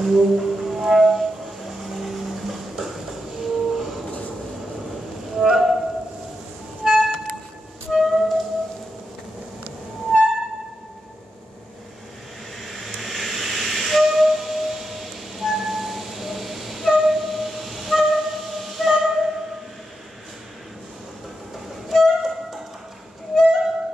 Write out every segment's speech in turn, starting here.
Senhor.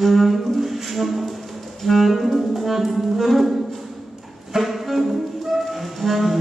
Thank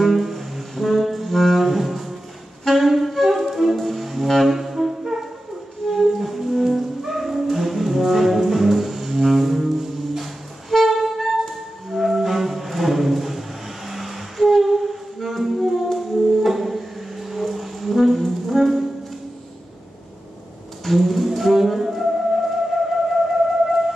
you.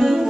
Thank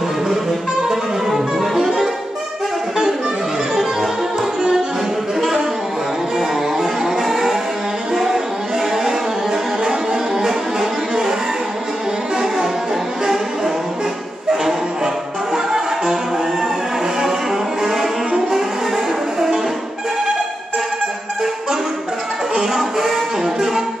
Eu não aguento, eu não aguento.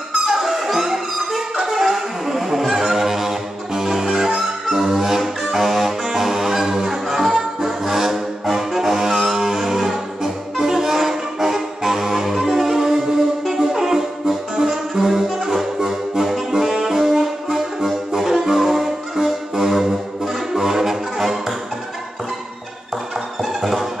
Thank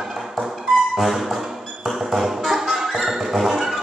you.